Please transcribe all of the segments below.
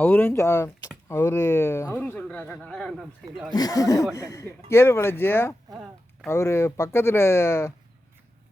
அவரும் அவரு அவரும் சொல்கிறாரா கேளு பாலாஜி அவர் பக்கத்தில்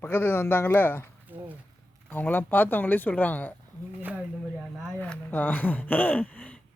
பக்கத்தில் வந்தாங்கல்ல? அவங்களாம் பார்த்தவங்களே சொல்கிறாங்க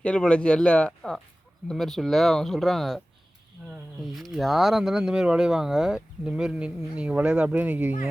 கேளு பாலாஜி இல்லை. இந்த மாதிரி சொல்ல அவங்க சொல்கிறாங்க யாராக இருந்தாலும் இந்த மாதிரி வளைவாங்க. இந்த மாதிரி நீ நீங்கள் வளையாத அப்படியே நிற்கிறீங்க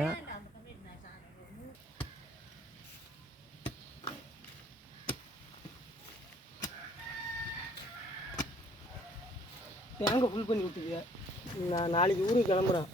தேங்க ஃபுல் பண்ணி விட்டுருக்க நான் நாளைக்கு ஊருக்கு கிளம்புறேன்.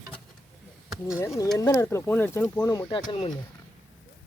நீ எ- நீ எந்த நேரத்தில் ஃபோன் அடித்தாலும் ஃபோனை மட்டும் அட்டன் பண்ணு.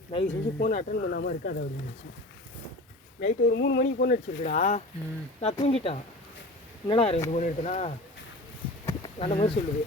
தயவு செஞ்சு ஃபோன் அட்டன் பண்ணாமல் இருக்காது அப்படின்னு நைட்டு ஒரு மூணு மணிக்கு ஃபோன் அடிச்சிருக்குடா. நான் தூங்கிட்டேன். என்னடா ரெண்டு ஃபோன் எடுத்தனா அந்த மாதிரி சொல்லுது.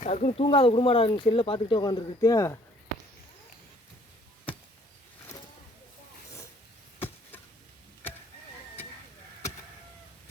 டக்குன்னு தூங்காத குடும்படா செல்லை பார்த்துக்கிட்டே உட்காந்துருக்கு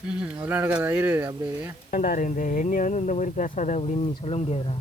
ம் அதெல்லாம் நடக்காது இரு அப்படியே. ஏன்டா இந்த என்னையை வந்து இந்த மாதிரி பேசாத அப்படின்னு நீ சொல்ல முடியாதுடா.